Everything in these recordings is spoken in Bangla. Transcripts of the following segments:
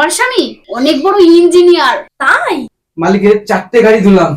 আমার স্বামী অনেক বড় ইঞ্জিনিয়ার। তাই? মালিকের চারটে গাড়ি ধুলাম।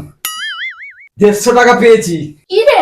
দেড়শো টাকা পেয়েছি। কি রে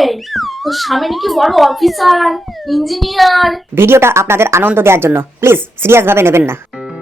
তোর স্বামী নাকি বড় অফিসার ইঞ্জিনিয়ার। ভিডিওটা আপনাদের আনন্দ দেওয়ার জন্য। প্লিজ সিরিয়াস ভাবে নেবেন না।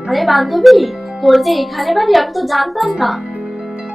আরে বান্ধবী তোর যে এখানে বাড়ি আমি তো জানতাম না।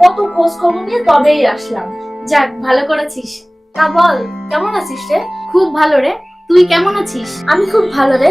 কত খোঁজ খবর নিয়ে তবেই আসলাম। যাক ভালো করেছিস। তা বল কেমন আছিস রে? খুব ভালো রে। তুই কেমন আছিস? আমি খুব ভালো রে।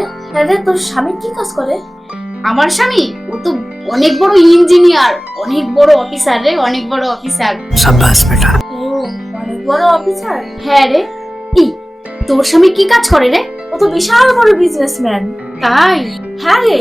রে তোর স্বামী কি কাজ করে? আমার স্বামী ও তো অনেক বড় ইঞ্জিনিয়ার অনেক বড় অফিসার রে অনেক বড় অফিসার ও অনেক বড় অফিসার হ্যাঁ রে এই তোর স্বামী কি কাজ করে রে ও তো বিশাল বড় বিজনেসম্যান তাই হ্যাঁ রে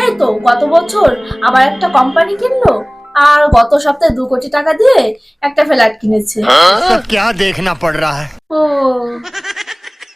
এই তো গত বছর আবার একটা কোম্পানি কিনলো আর গত সপ্তাহে দু কোটি টাকা দিয়ে একটা ফ্ল্যাট কিনেছে तो क्या देखना पड़ रहा है ও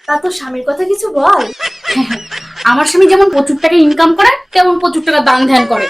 তা তোর স্বামীর কথা কিছু বল আমার স্বামী যেমন প্রচুর টাকা ইনকাম করে তেমন প্রচুর টাকা দান ধ্যান করে।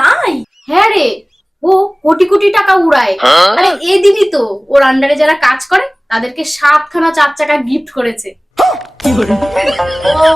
তাই? হ্যাঁ রে। ও কোটি কোটি টাকা উড়ায়। আরে এদিনই তো ওর আন্ডারে যারা কাজ করে তাদেরকে সাতখানা চার চাকা গিফট করেছে। ও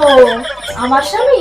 আমার স্বামী?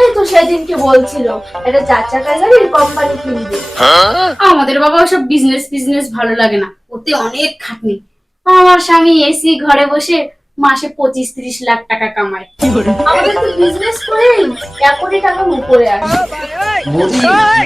এই তো সেদিনকে বলছিল একটা চার চাকা গাড়ির কোম্পানি কিনবে। আমাদের বাবা ওসব বিজনেস বিজনেস ভালো লাগে না। ওতে অনেক খাটনি। আমার স্বামী এসি ঘরে বসে মাসে পঁচিশ ত্রিশ লাখ টাকা কামায়। আমাদের তো বিজনেস করেই এক কোটি টাকার উপরে আসে। বৌদি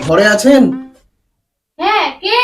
ঘরে আছেন? হ্যাঁ কে?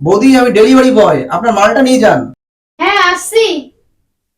বৌদি আমি ডেলিভারি বয় আপনার মালটা নিয়ে যান। হ্যাঁ আসছি।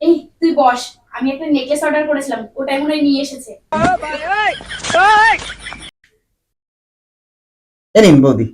এই তুই বস। আমি একটা নেকলেস অর্ডার করেছিলাম। ওটাই মনে হয় নিয়ে এসেছে। এ নিন বৌদি।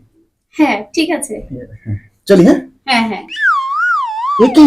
হ্যাঁ ঠিক আছে। চলি হ্যাঁ? হ্যাঁ হ্যাঁ। এ কি?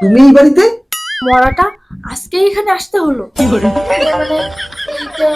তুমি এই বাড়িতে? মরাটা আজকে এখানে আসতে হলো। মানে এইটা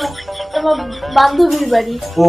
বান্ধবীর বাড়ি। ও।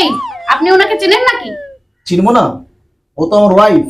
এই আপনি ওনাকে চেনেন নাকি? চিনবো না। ও তো আমার ওয়াইফ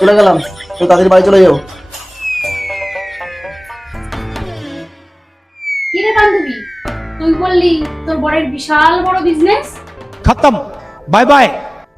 চলে গেলাম। তো তাদের বাড়ি চলে যাও। কিরে বান্ধবী? তুই বললি তোর বরের বিশাল বড় বিজনেস খতম। বাই বাই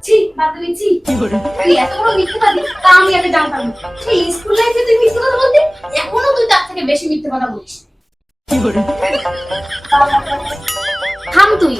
ছি বান্ধবী ছি। তুই এত বড় মিথ্যেবাদী তা আমি আগে জানতাম না। সেই স্কুল লাইফে তুই মিথ্যে কথা বলতি? এখনও তুই তার থেকে বেশি মিথ্যে কথা বলিস। থাম তুই।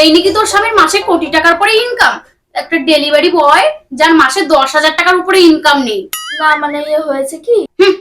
এই নাকি তোর স্বামীর মাসে কোটি টাকার পরে ইনকাম একটা ডেলিভারি বয় যার মাসে দশ হাজার টাকার উপরে ইনকাম নেই। না মানে ইয়ে হয়েছে কি? হুম,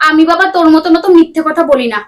আমি বাবা তোর মতো মতো মিথ্যে কথা বলি না।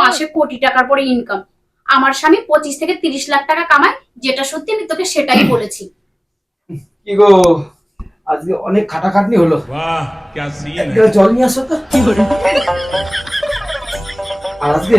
মাসে কোটি টাকার পরে ইনকাম আমার স্বামী পঁচিশ থেকে তিরিশ লাখ টাকা কামায় যেটা সত্যি আমি তোকে সেটাই বলেছি। কি গো আজকে অনেক খাটাখাটনি হলো। জল নিয়ে আসো তো। কি করে আর আজকে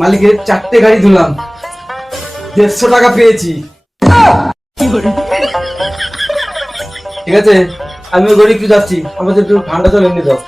মালিকের চারটে গাড়ি ধুলাম। দেড়শো টাকা পেয়েছি। ঠিক আছে আমি ওই একটু যাচ্ছি। আমাদের একটু ঠান্ডা জল এনে দাও।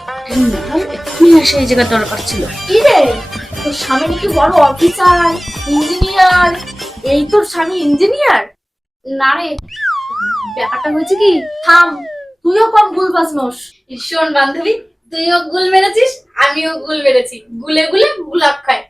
এক্ষুনি এই জায়গা দরকার ছিল। কি রে? তোর স্বামী নাকি বড় অফিসার ইঞ্জিনিয়ার। এই তোর স্বামী ইঞ্জিনিয়ার? না রে ব্যাপারটা হয়েছে কি? থাম, তুইও কম গুল বাজনস। শোন বান্ধবী, তুইও গুল মেরেছিস, আমিও গুল মেরেছি। গুলে গুলে গুলাব খাই।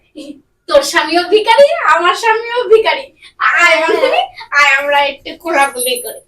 তোর স্বামীও ভিখারি, আমার স্বামীও ভিখারি। আয় বান্ধবী, আয়, আমরা একটু খোলাখুলি করি?